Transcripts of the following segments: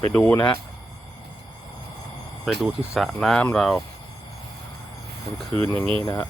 ไปดูนะฮะ ไปดูที่สระน้ำเรากลางคืนอย่างนี้นะฮะ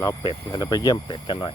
เราเป็ดเราไปเยี่ยมเป็ดกันหน่อย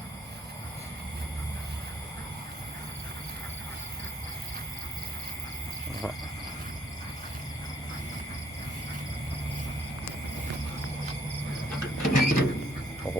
โอ้โห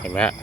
เห็นไหมฮะ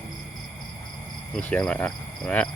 มีเสียงหน่อยอะนไหมฮะ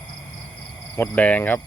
มดแดงครับ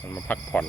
มันมาพักผ่อน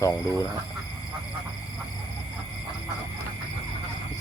ส่องดูนะฮะ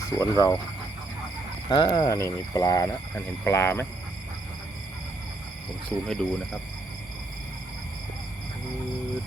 สวนเราอ่านี่มีปลานะท่านเห็นปลาไหม ผมซูมให้ดูนะครับปืด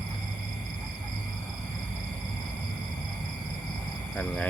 นั่นไง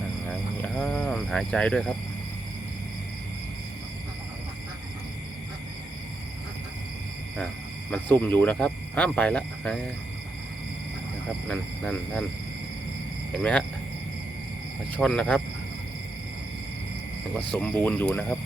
นั่นไงอ้าวมันหายใจด้วยครับอ่ามันซุ่มอยู่นะครับ ห้ามไปละนะครับ นั่นนั่นนั่นเห็นไหมฮะปลาช่อนนะครับถือว่าสมบูรณ์อยู่นะครับ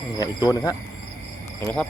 นี่ไงอีกตัวหนึ่งฮะ เห็นไหมครับ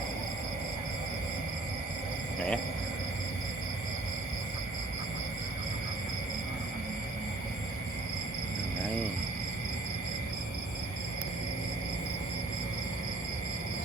ไหน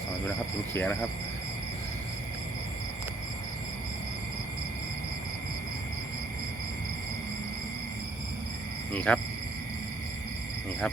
สอนดูนะครับถึงเขียนะครับ นี่ครับ นี่ครับ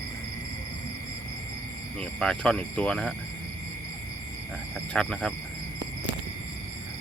นี่ปลาช่อนอีกตัวนะฮะ ชัดๆนะครับ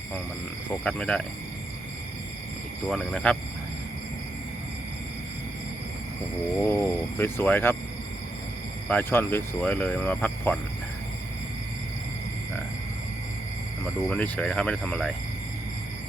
มองมันโฟกัสไม่ได้ อีกตัวหนึ่งนะครับ โอ้โห สวยๆครับ ปลาช่อนสวยๆเลยมันมาพักผ่อนอะมาดูมันเฉยๆนะครับ ไม่ได้ทำอะไร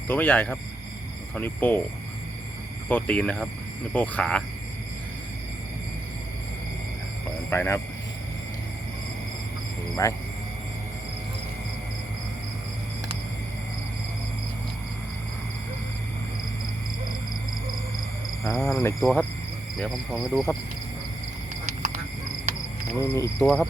ตัวไม่ใหญ่ครับเขานิ้วโป้โป้ตีนนะครับนิ้วโป้ขาปล่อยมันไปนะครับเห็นไหม อ่านั่นอีกตัวครับ เดี๋ยวผมลองไปดูครับตรงนี้มีอีกตัวครับ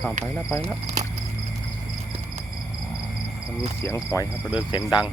ข้ามไปแล้วไปแล้วมันมีเสียงหอยครับเดินเสียงดัง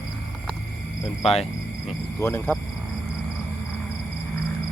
เดินไปนี่อีกตัวหนึ่งครับ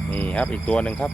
นี่ครับอีกตัวหนึ่งครับ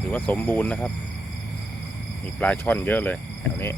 ถือว่าสมบูรณ์นะครับ มีปลาช่อนเยอะเลยแถวนี้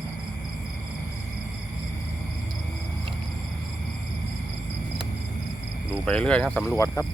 ดูไปเรื่อยครับสำรวจครับ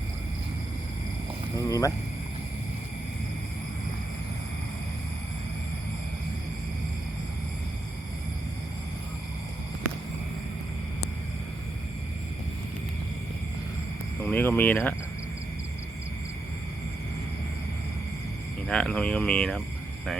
มีไหมตรงนี้ก็มีนะฮะนี่นะตรงนี้ก็มีนะครับไหน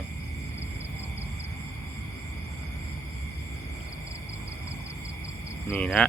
นี่นะ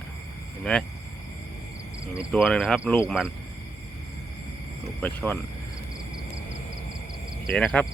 เห็นไหม มีตัวหนึ่งนะครับ ลูกมัน ลูกปลาช่อนโอเคนะครับ